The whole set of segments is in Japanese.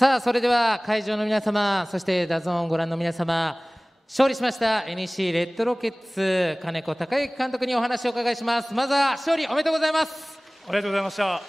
さあそれでは会場の皆様そして DAZN をご覧の皆様勝利しました NEC レッドロケッツ金子隆行監督にお話をお伺いします。まずは勝利おめでとうございます。ありがとうございました。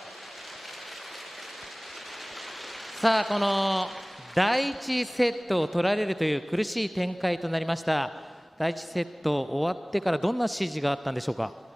さあこの第1セットを取られるという苦しい展開となりました。第1セット終わってからどんな指示があったんでしょうか？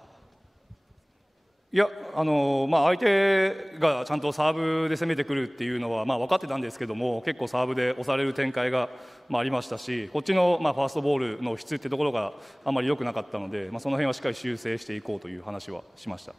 いやあのまあ、相手がちゃんとサーブで攻めてくるっていうのは、まあ、分かってたんですけども結構サーブで押される展開が、まあ、ありましたしこっちの、まあ、ファーストボールの質ってところがあまり良くなかったので、まあ、その辺はしっかり修正していこうという話はしました。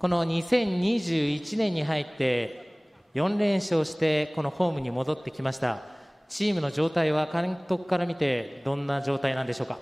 この2021年に入って4連勝してこのホームに戻ってきました。チームの状態は監督から見てどんな状態なんでしょうか？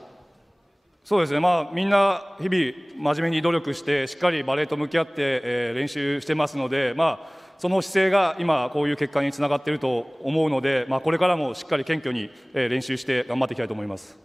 そうですね、まあ、みんな日々真面目に努力してしっかりバレーと向き合って、えー、練習してますので、まあ、その姿勢が今こういう結果につながっていると思うので、まあ、これからもしっかり謙虚に、えー、練習して頑張っていきたいと思います。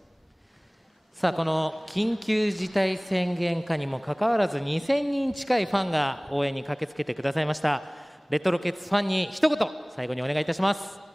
さあこの緊急事態宣言下にもかかわらず2000人近いファンが応援に駆けつけてくださいました。レッドロケッツファンに一言最後にお願いいたします。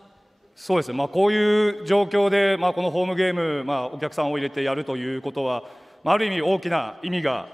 そうですね、まあ、こういう状況で、まあ、このホームゲーム、まあ、お客さんを入れてやるということは、まあ、ある意味大きな意味が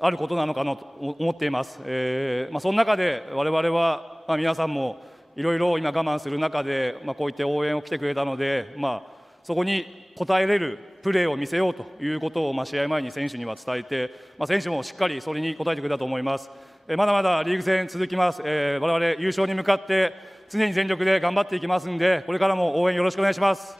あることなのかなと思っています、えーまあ、その中で我々は、まあ、皆さんもいろいろ今我慢する中で、まあ、こういった応援を来てくれたので、まあ、そこに応えれるプレーを見せようということを、まあ、試合前に選手には伝えて、まあ、選手もしっかりそれに応えてくれたと思います、えー、まだまだリーグ戦続きます、えー、我々優勝に向かって常に全力で頑張っていきますんでこれからも応援よろしくお願いします。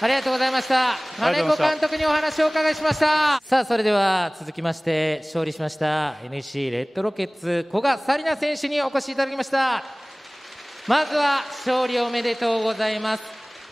ありがとうございました。金子監督にお話をお伺いしました。さあそれでは続きまして勝利しました NEC レッドロケッツ古賀紗理那選手にお越しいただきました。まずは勝利おめでとうございます。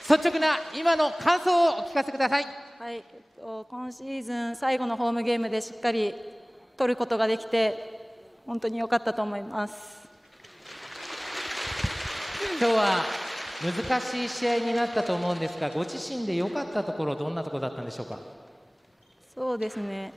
率直な今の感想をお聞かせください。はい、えっと、今シーズン最後のホームゲームでしっかり取ることができて本当に良かったと思います。今日は難しい試合になったと思うんですがご自身で良かったところどんなところだったんでしょうか？そうですね。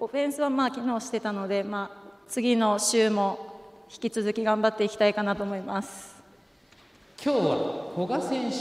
オフェンスはまあ機能してたので、まあ、次の週も引き続き頑張っていきたいかなと思います。今日は古賀選手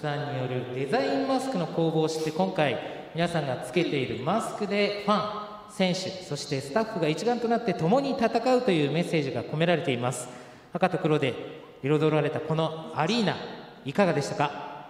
さんによるデザインマスクの攻防をして今回皆さんがつけているマスクでファン選手そしてスタッフが一丸となって共に戦うというメッセージが込められています。赤と黒で彩られたこのアリーナいかがでしたか？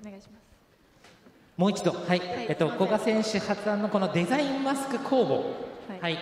お願いします。もう一度はい、はい、えっと古賀選手発案のこのデザインマスク工房はい、はい、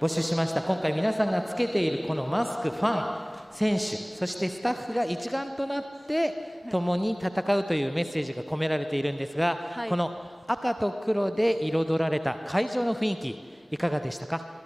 募集しました。今回皆さんがつけているこのマスクファン選手そしてスタッフが一丸となって共に戦うというメッセージが込められているんですが、はい、この赤と黒で彩られた会場の雰囲気いかがでしたか？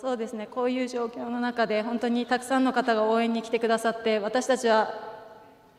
そうですね。こういう状況の中で本当にたくさんの方が応援に来てくださって私たちは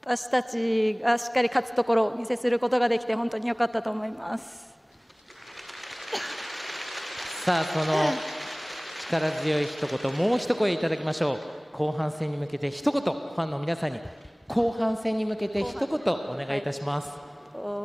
私たちがしっかり勝つところをお見せすることができて本当に良かったと思います。さあその力強い一言もう一声いただきましょう。後半戦に向けて一言ファンの皆さんに。後半戦に向けて一言お願いいたします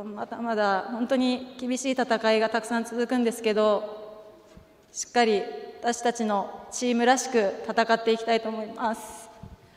まだまだ本当に厳しい戦いがたくさん続くんですけどしっかり私たちのチームらしく戦っていきたいと思います。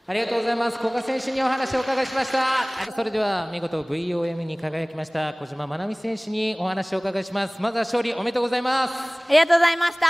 ありがとうございます。古賀選手にお話をお伺いしました。それでは見事 VOM に輝きました小島愛美選手にお話をお伺いします。まずは勝利おめでとうございます。ありがとうございました。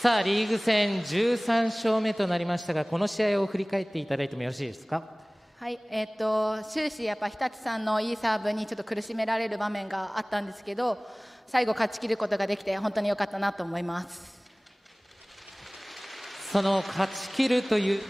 さあリーグ戦13勝目となりましたがこの試合を振り返っていただいてもよろしいですか？はいえー、っと終始やっぱ日立さんのいいサーブにちょっと苦しめられる場面があったんですけど最後勝ち切ることができて本当に良かったなと思います。その勝ち切るという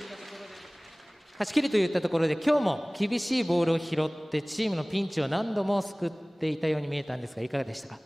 勝ち切るといったところで今日も厳しいボールを拾ってチームのピンチを何度も救っていたように見えたんですがいかがでしたか？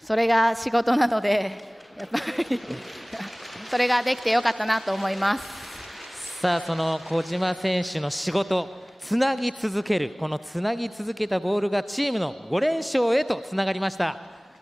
それが仕事なのでやっぱりそれができてよかったなと思いますさあその小島選手の仕事つなぎ続けるこのつなぎ続けたボールがチームの5連勝へとつながりました。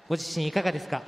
ご自身いかがですか？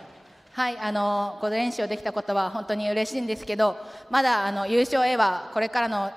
はいあの5連勝できたことは本当に嬉しいんですけどまだあの優勝へはこれからの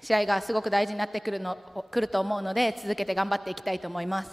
試合がすごく大事になってくるのくると思うので続けて頑張っていきたいと思います。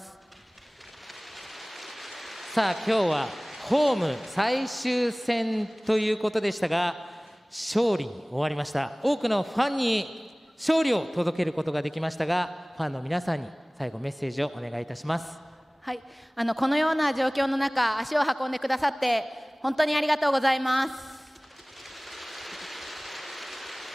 さあ今日はホーム最終戦ということでしたが勝利に終わりました。多くのファンに勝利を届けることができましたがファンの皆さんに最後メッセージをお願いいたします。はい。あのこのような状況の中足を運んでくださって本当にありがとうございます。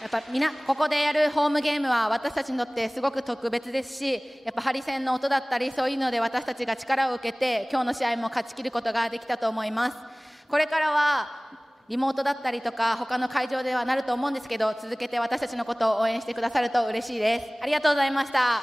やっぱみここでやるホームゲームは私たちにとってすごく特別ですしやっぱハリセンの音だったりそういうので私たちが力を受けて今日の試合も勝ち切ることができたと思います。これからはリモートだったりとか他の会場ではなると思うんですけど続けて私たちのことを応援してくださると嬉しいです。ありがとうございました。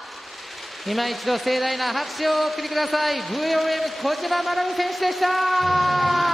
今一度盛大な拍手をお送りください。VOM 小島学選手でした。